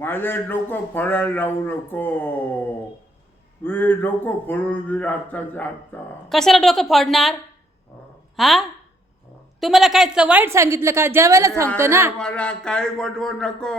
माझे डोकं फळायला लावू नको. मी डोकं फोडून गेलं आत्ताच्या आत्ता. कशाला डोकं फोडणार? हा. तुम्हाला काय च- वाईट सांगितलं का? जेवायला सांगतो ना. अरे, मला काही बनवू नको.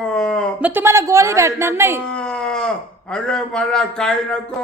मग तुम्हाला गोळी काही भेटणार नाही. नको. अरे मला काही नको.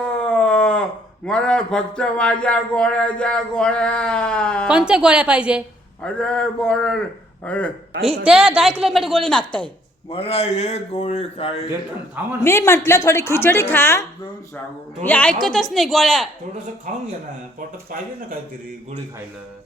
मला फक्त माझ्या गोळ्या द्या गोळ्या. कोणत्या गोळ्या पाहिजे? अरे बोल अरे ही- ते डायक्लोमेट गोळी मागताय. मला एक गोळी काय थांबा ना. मी म्हंटल थोडी खिचडी खा. सांगू. हे ऐकतच नाही गोळ्या. थोडस खाऊन घ्या ना. पोटात पाहिजे ना काहीतरी गोळी खायला.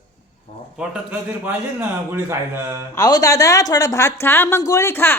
पोटात काहीतरी पाहिजे ना गोळी खायला. अहो दादा थोडा भात खा मग गोळी खा.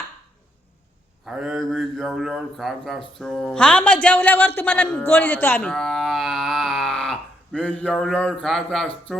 अरे मी जेवल्यावर खात असतो. हा मग जेवल्यावर तुम्हाला गोळी देतो आम्ही. आ, मी जेवल्यावर खात असतो.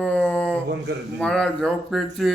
कर. मला झोप येते.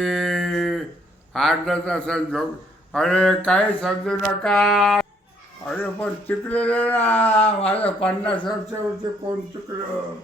अर्धा तासात झोप अरे काही समजू नका. अरे पण चिकलेले ना. माझं पन्नास वर्ष होते कोण चिकलं?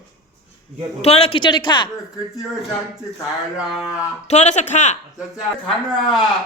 थोडं. खिचडी खा. अरे किती वेळ शांती खायला? थोडस खा. त्याच्या खाणं.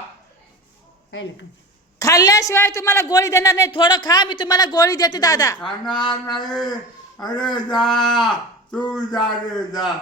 खाल्ल्याशिवाय तुम्हाला गोळी देणार नाही. थोडं खा मी तुम्हाला गोळी देते दादा. खाणार नाही. अरे जा. तू जा रे जा.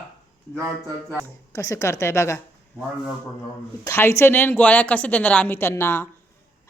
जा त्याचा. कसं करताय बघा. मला नको जाऊन दे. खायचं नाही आणि गोळ्या कसं देणार आम्ही त्यांना?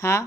हा?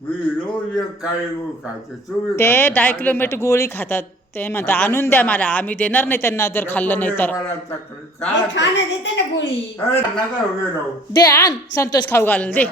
मी रोज एक काही गोळ खाते तुम्ही ते खाता. डायक्लोमेट गोळी खातात. ते म्हणतात आणून द्या मला आम्ही देणार नाही त्यांना जर खाल्लं नाही तर. मला तक्रार. काय खाणं देते ना गोळी. अरे नका उभे राहू. दे आण. संतोष खाऊ घाल दे.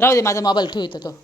राहू दे माझा मोबाईल ठेव इथं तो.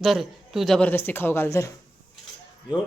धर तू जबरदस्ती खाऊ घाल धर. एवढं?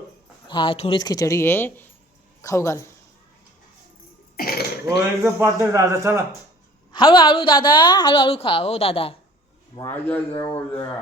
हा थोडीच खिचडी आहे. खाऊ घाल. हो एकदम पातळ दादा चला. हळूहळू दादा हळूहळू खा. हो दादा. माझ्या जवळ या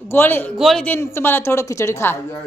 गोळी गोळी देईन तुम्हाला थोडं खिचडी खा. या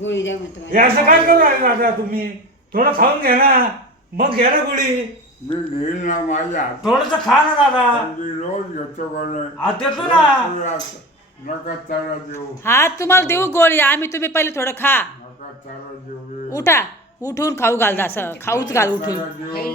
गोळी द्या म्हणतो हे असं काय करू राहिले दादा तुम्ही? थोडं खाऊन घ्या ना. मग घ्या ना गोळी. मी घेईन ना माझ्या हातात. थोडस खा ना दादा. मी रोज घेतो का नाही? हा देतो ना. नका त्याला देऊ. हा तुम्हाला देऊ गोळी. आम्ही तुम्ही पहिले थोडं खा. नका त्याला देऊ उठा. उठून खाऊ घाल असं खाऊच घाल उठून.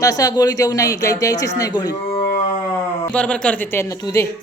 तसं गोळी देऊ नाही. काही द्यायचीच नाही गोळी. देऊ. बरोबर करते त्यांना तू दे.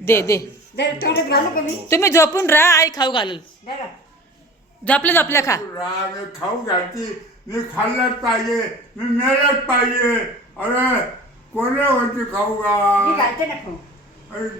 दे दे. घालू तुम्ही झोपून राहा आई खाऊ घालल. जरा झोपल्या झोपल्या खा. खाऊ घालती. मी खाल्लंच पाहिजे मी मेलच पाहिजे. अरे कोणी होती खाऊ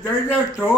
द्यायचं ठो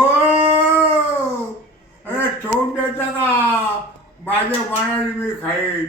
अरे ठेवून द्यायचं का माझ्या मनाने मी खाईन.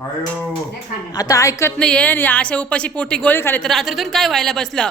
अयो नाही खाणार आता ऐकत नाहीये आणि अशा उपाशी पोटी गोळी खाली तर रात्रीतून काय व्हायला बसलं?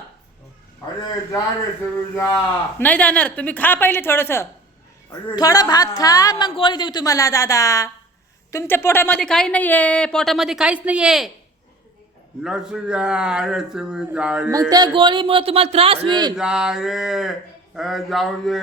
अरे जा रे तुम्ही जा. नाही जाणार. तुम्ही खा पहिले थोडस. अरे थोडं जा. भात खा मग गोळी देऊ तुम्हाला दादा. तुमच्या पोटामध्ये काही नाहीये. पोटामध्ये काहीच नाहीये. नसू द्या. अरे तुम्ही जा रे. मग त्या गोळीमुळे तुम्हाला त्रास अरे होईल. जा रे. अरे जाऊ दे.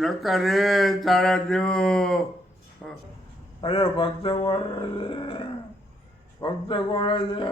नका रे तारा देऊ. अरे फक्त कोणाचे फक्त गोळ्या दे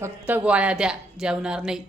फक्त गोळ्या द्या जेवणार नाही.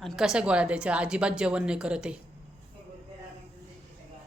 आणि कशा गोळ्या द्यायच्या? अजिबात जेवण नाही करत आहे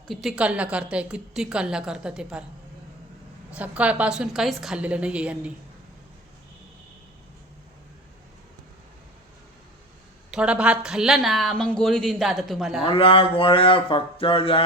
किती कल्ला करताय किती कल्ला करता ते फार सकाळपासून काहीच खाल्लेलं नाही आहे यांनी. थोडा भात खाल्ला ना मग गोळी देईन दादा तुम्हाला. मला गोळ्या फक्त द्या.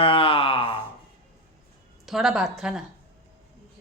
थोडा भात खा ना.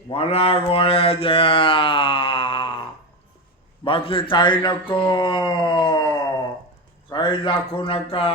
मला गोळ्या द्या. बाकी काही नको. काही दाखवू नका.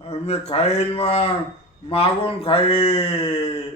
मी खाईन मग मागून खाईन.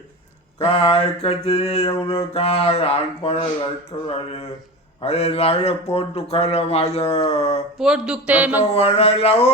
काय कधी एवढं काय लहानपणात ऐकलं अरे अरे लागलं पोट दुखायला माझं. पोट दुखते नको मग. वळायला ओ!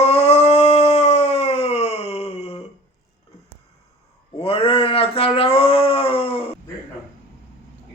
वळ नका लावू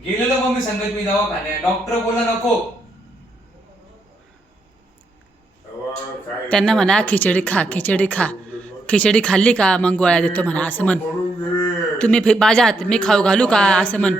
गेलेलो मग मी संगत मी दवाखान्यात. डॉक्टर बोला नको. त्यांना म्हणा खिचडी खा खिचडी खा. खिचडी खाल्ली का? मग गोळ्या देतो म्हणा असं म्हण. पडून गेले तुम्ही फे- बाजात मी खाऊ घालू का? असं म्हण.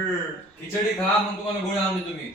खिचडी खा मग तुम्हाला गोळी आणली तुम्ही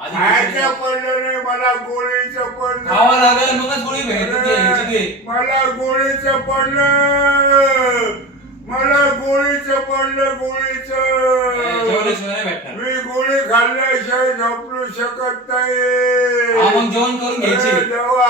खायचं पडलं नाही. मला गोळीचं पडलं खावा लागेल मगच गोळी भेटते ह्याची ते. मला गोळीचं पडलं मला गोळीचं पडलं गोळीचं. जेवल्याशिवाय नाही भेटणार. मी गोळी खाल्ल्याशिवाय झोपू शकत हा, नाही मग जेवण करून घ्यायची. देवा.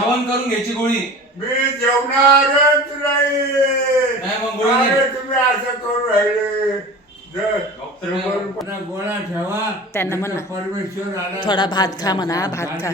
जेवण करून घ्यायची गोळी. मी जेवणारच नाही. नाही, मग गोळी नाही. अरे तुम्ही असं करू राहिले. त्यांना म्हणा, थोडा भात खा म्हणा, भात खा.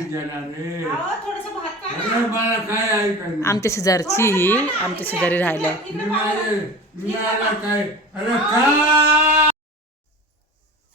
आमच्या शेजारची ही आमच्या शेजारी राहिल्या.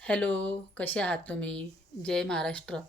हॅलो कसे आहात तुम्ही? जय महाराष्ट्र.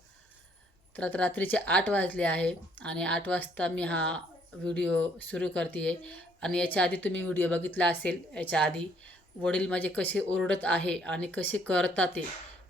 तर आता रात्रीचे आठ वाजले आहे आणि आठ वाजता मी हा व्हिडिओ सुरू करते आहे आणि याच्या आधी तुम्ही व्हिडिओ बघितला असेल याच्या आधी. वडील माझे कसे ओरडत आहे आणि कसे करतात ते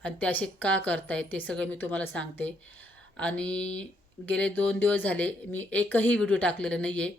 आणि ते असे का करताय ते सगळं मी तुम्हाला सांगते. आणि गेले दोन दिवस झाले मी एकही व्हिडिओ टाकलेला नाही आहे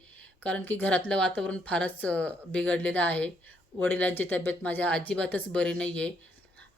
कारण की घरातलं वातावरण फारच बिघडलेलं आहे. वडिलांची तब्येत माझ्या अजिबातच बरी नाही आहे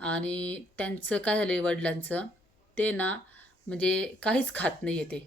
आणि त्यांचं काय झालं आहे वडिलांचं ते ना म्हणजे काहीच खात नाही आहे ते.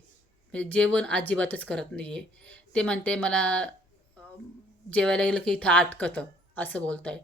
म्हणजे जेवण अजिबातच करत नाही आहे ते म्हणते मला जेवायला गेलं की इथं आटकतं असं बोलत आहे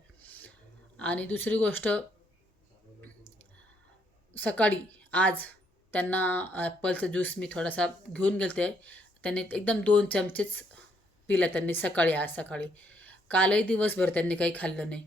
आणि दुसरी गोष्ट सकाळी आज त्यांना ॲपलचा ज्यूस मी थोडासा घेऊन गेलते. त्यांनी एकदम दोन चमचेच पिला त्यांनी सकाळी आज सकाळी. कालही दिवसभर त्यांनी काही खाल्लं नाही.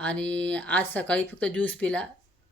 आणि आज सकाळी फक्त ज्यूस पिला.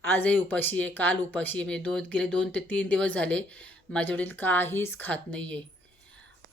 आजही उपाशी आहे काल उपाशी आहे. म्हणजे दोन गेले दोन ते तीन दिवस झाले माझे वडील काहीच खात नाही आहे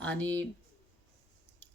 आणि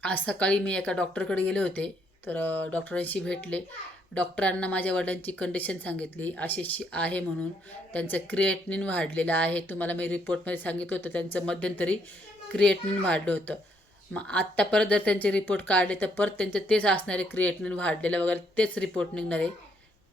आज सकाळी मी एका डॉक्टरकडे गेले होते. तर डॉक्टरांशी भेटले. डॉक्टरांना माझ्या वडिलांची कंडिशन सांगितली. अशी आहे म्हणून त्यांचं क्रिएटनिन वाढलेलं आहे. तुम्हाला मी रिपोर्टमध्ये सांगितलं होतं त्यांचं मध्यंतरी क्रिएटनिन वाढलं होतं. मग आत्ता परत जर त्यांचे रिपोर्ट काढले तर परत त्यांचं तेच असणारे क्रिएटनिन वाढलेलं वगैरे तेच रिपोर्ट निघणारे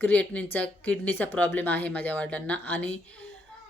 क्रिएटनिनचा किडनीचा प्रॉब्लेम आहे माझ्या वडिलांना. आणि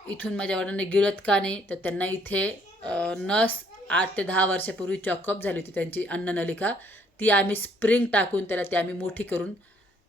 इथून माझ्या वडिलांना गिळत का नाही तर त्यांना इथे नस आठ ते दहा वर्षापूर्वी चॉकअप झाली होती त्यांची अन्ननलिका. ती आम्ही स्प्रिंग टाकून त्याला ती आम्ही मोठी करून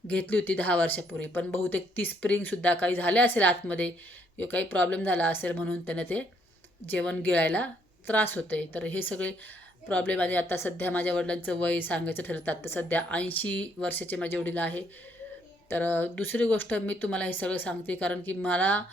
घेतली होती दहा वर्षापूर्वी पण बहुतेक ती स्प्रिंगसुद्धा काही झाले असेल आतमध्ये किंवा काही प्रॉब्लेम झाला असेल म्हणून त्यांना ते जेवण गिळायला त्रास होते तर हे सगळे प्रॉब्लेम आणि आता सध्या माझ्या वडिलांचं वय सांगायचं ठरतं तर सध्या ऐंशी वर्षाचे माझे वडील आहे. तर दुसरी गोष्ट मी तुम्हाला हे सगळं सांगते कारण की मला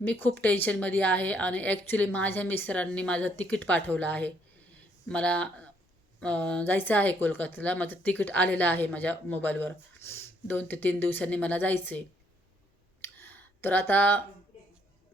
मी खूप टेन्शनमध्ये आहे आणि ॲक्च्युली माझ्या मिस्टरांनी माझं तिकीट पाठवलं आहे. मला जायचं आहे कोलकात्याला माझं तिकीट आलेलं आहे माझ्या मोबाईलवर दोन ते तीन दिवसांनी मला जायचं आहे तर आता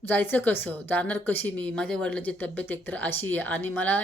जायचं कसं? जाणार कशी मी? माझ्या वडिलांची तब्येत एकतर अशी आहे आणि मला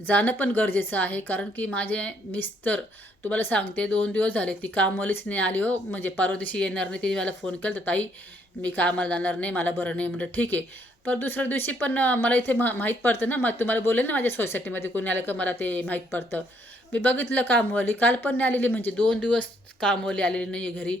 जाणं पण गरजेचं आहे कारण की माझे मिस्टर तुम्हाला सांगते दोन दिवस झाले ती कामवालीच नाही आली हो. म्हणजे परवा दिवशी येणार नाही तिने मला फोन केला तर ताई मी कामाला जाणार नाही मला बरं नाही. म्हटलं ठीक आहे. पण दुसऱ्या दिवशी पण मला इथे मा माहीत पडतं ना. मग तुम्हाला बोलेल ना माझ्या सोसायटीमध्ये कोणी आलं का? मला ते माहीत पडतं. मी बघितलं कामवाली. काल पण नाही आलेली म्हणजे दोन दिवस कामवाली आलेली नाही आहे घरी.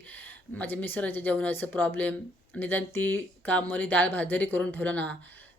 माझ्या मिसराच्या जेवणाचं प्रॉब्लेम निदान ती कामवाली डाळ भात जरी करून ठेवलं ना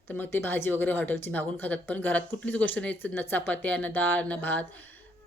तर मग ते भाजी वगैरे हॉटेलची मागून खातात. पण घरात कुठलीच गोष्ट नाही न चपात्या ना डाळ ना भात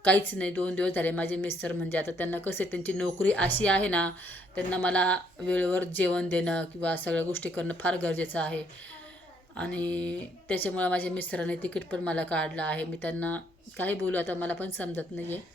काहीच नाही. दोन दिवस झाले माझे मिस्टर म्हणजे आता त्यांना कसं आहे, त्यांची नोकरी अशी आहे ना त्यांना मला वेळेवर जेवण देणं किंवा सगळ्या गोष्टी करणं फार गरजेचं आहे. आणि त्याच्यामुळं माझ्या मिस्टरांनी तिकीट पण मला काढलं आहे. मी त्यांना काही बोलू आता मला पण समजत नाही आहे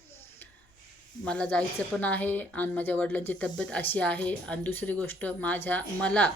मला जायचं पण आहे आणि माझ्या वडिलांची तब्येत अशी आहे. आणि दुसरी गोष्ट माझ्या मला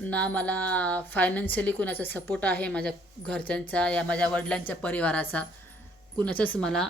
ना मला फायनान्शियली कुणाचा सपोर्ट आहे माझ्या घरच्यांचा या माझ्या वडिलांच्या परिवाराचा कुणाचाच मला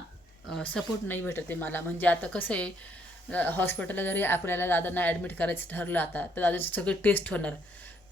सपोर्ट नाही भेटत आहे मला. म्हणजे आता कसं आहे हॉस्पिटलला जरी आपल्याला दादांना ॲडमिट करायचं ठरलं आता तर दादाचे सगळे टेस्ट होणार.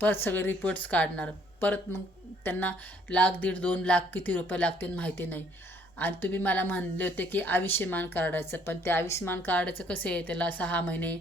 परत सगळे रिपोर्ट्स काढणार. परत मग त्यांना लाख दीड दोन लाख किती रुपये लागतील माहिती नाही. आणि तुम्ही मला म्हणले होते की आयुष्यमान कार्डाचं पण ते आयुष्यमान कार्डाचं कसं आहे? त्याला सहा महिने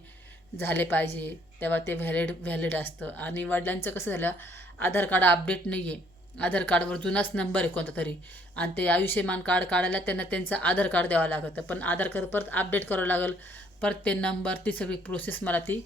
झाले पाहिजे तेव्हा ते व्हॅलिड व्हॅलिड असतं. आणि वडिलांचं कसं झालं आधार कार्ड अपडेट नाही आहे आधार कार्डवर जुनाच नंबर आहे कोणता तरी आणि ते आयुष्यमान कार्ड काढायला त्यांना त्यांचं आधार कार्ड द्यावं लागतं. पण आधार कार्ड परत अपडेट करावं लागेल. परत ते नंबर ती सगळी प्रोसेस मला ती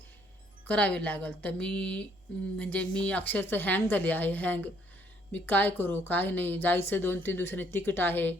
करावी लागेल. तर मी म्हणजे मी अक्षरचं हँग झाली आहे. हँग मी काय करू काय नाही. जायचं दोन तीन दिवसांनी तिकीट आहे.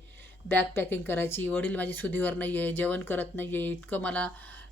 बॅग पॅकिंग करायची वडील माझी सुधीवर नाही आहे जेवण करत नाही आहे इतकं मला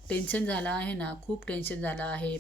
टेन्शन झालं आहे ना खूप टेन्शन झालं आहे.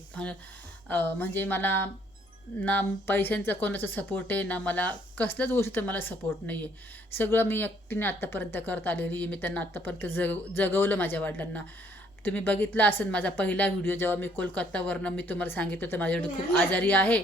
म्हणजे मला ना पैशांचा कोणाचा सपोर्ट आहे ना मला कसल्याच गोष्टीचा मला सपोर्ट नाही आहे सगळं मी एकटीने आत्तापर्यंत करत आलेली आहे. मी त्यांना आत्तापर्यंत जग जगवलं माझ्या वडिलांना. तुम्ही बघितला असेल माझा पहिला व्हिडिओ जेव्हा मी कोलकातावरनं मी तुम्हाला सांगितलं तर माझ्या खूप आजारी आहे.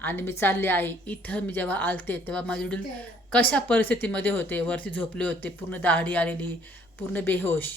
आणि मी चालले आहे. इथं मी जेव्हा आलते तेव्हा माझे वडील कशा परिस्थितीमध्ये होते वरती झोपले होते पूर्ण दाढी आलेली पूर्ण बेहोश.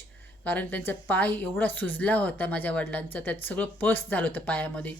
कारण त्यांचा पाय एवढा सुजला होता माझ्या वडिलांचा त्यात सगळं पस झालं होतं पायामध्ये.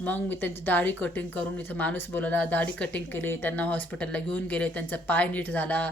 मग मी त्यांची दाढी कटिंग करून इथं माणूस बोलवला दाढी कटिंग केली त्यांना हॉस्पिटलला घेऊन गेले त्यांचा पाय नीट झाला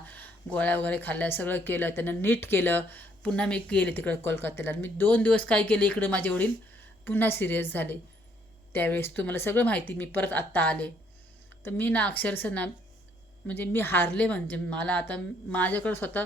गोळ्या वगैरे खाल्ल्या सगळं केलं त्यांना नीट केलं. पुन्हा मी गेले तिकडे कोलकात्याला. मी दोन दिवस काय केले इकडे माझे वडील? पुन्हा सिरियस झाले. त्यावेळेस तुम्हाला सगळं माहिती मी परत आत्ता आले. तर मी ना अक्षरशः ना म्हणजे मी हारले म्हणजे मला आता माझ्याकडे स्वतः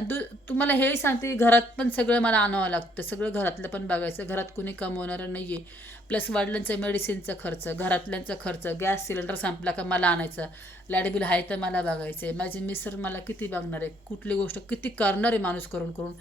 दु तू तुम्हाला हेही सांगते घरात पण सगळं मला आणावं लागतं. सगळं घरातलं पण बघायचं. घरात कुणी कमवणारं नाही आहे प्लस वडिलांचा मेडिसिनचा खर्च घरातल्यांचा खर्च गॅस सिलेंडर संपला का मला आणायचा. लाइट बिल आहे तर मला बघायचं आहे माझे मिसर मला किती बघणार आहे कुठली गोष्ट किती करणार आहे माणूस करून करून?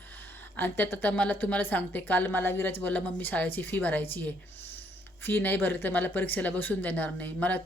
आणि त्यात आता मला तुम्हाला सांगते काल मला विराज बोलला मम्मी शाळेची फी भरायची आहे. फी नाही भरली तर मला परीक्षेला बसून देणार नाही. मला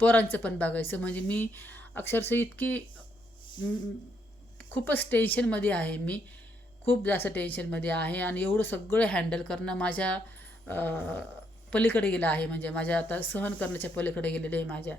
पोरांचं पण बघायचं. म्हणजे मी अक्षरशः इतकी खूपच टेन्शनमध्ये आहे मी. खूप जास्त टेन्शनमध्ये आहे आणि एवढं सगळं हँडल करणं माझ्या पलीकडे गेलं आहे. म्हणजे माझ्या आता सहन करण्याच्या पलीकडे गेलेलं आहे माझ्या.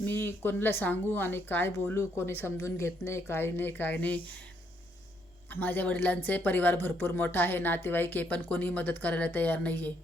मी कोणाला सांगू आणि काय बोलू कोणी समजून घेत नाही काय नाही काय नाही. माझ्या वडिलांचे परिवार भरपूर मोठा आहे नातेवाईक आहे पण कोणी मदत करायला तयार नाही आहे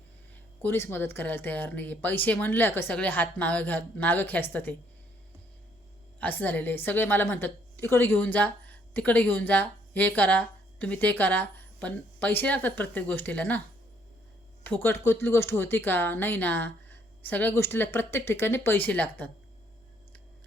कोणीच मदत करायला तयार नाही आहे पैसे म्हणलं का सगळे हात मागं घ्या मागं खेचतात ते. असं झालेलं आहे. सगळे मला म्हणतात इकडे घेऊन जा तिकडे घेऊन जा हे करा तुम्ही ते करा. पण पैसे लागतात प्रत्येक गोष्टीला ना. फुकट कुठली गोष्ट होती का? नाही ना. सगळ्या गोष्टीला प्रत्येक ठिकाणी पैसे लागतात.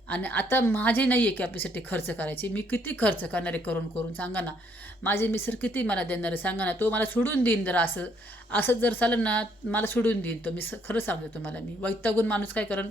आणि आता माझी नाही आहे कॅपॅसिटी खर्च करायची. मी किती खर्च करणारे करून करून सांगा ना. माझे मिसर किती मला देणार आहे सांगा ना. तो मला सोडून देईन जर असं असंच जर चालेल ना मला सोडून देईन तो. मी खरं सांगतो तुम्हाला मी वैतागून माणूस काय करण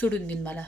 सोडून देईन मला.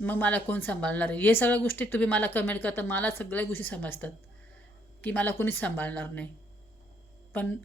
मग मला कोण सांभाळणार आहे? हे सगळ्या गोष्टी तुम्ही मला कमेंट करता मला सगळ्या गोष्टी समजतात. की मला कोणीच सांभाळणार नाही. पण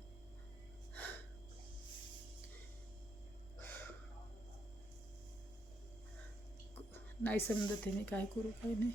नाही समजत आहे मी काय करू काय नाही.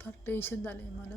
फार टेन्शन झालं आहे मला.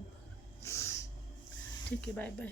ठीक आहे बाय बाय